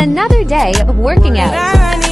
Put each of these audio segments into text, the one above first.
Another day of working out.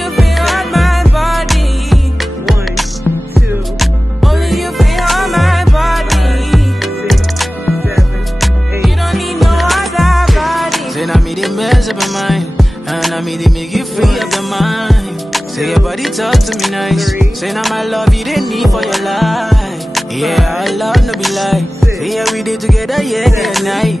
Mess up my mind. And I me they make you free of your mind. Say your body talk to me nice. Say now my love you didn't need for your life. Yeah, I love no be lie. Say yeah we did together, yeah, and night.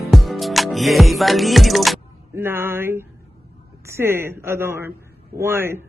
Yeah, if I leave you go nine, ten. Other arm. One,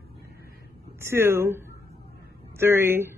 two, three,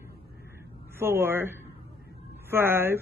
four, five,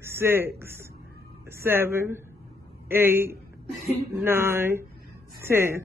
six, seven, eight, nine, ten.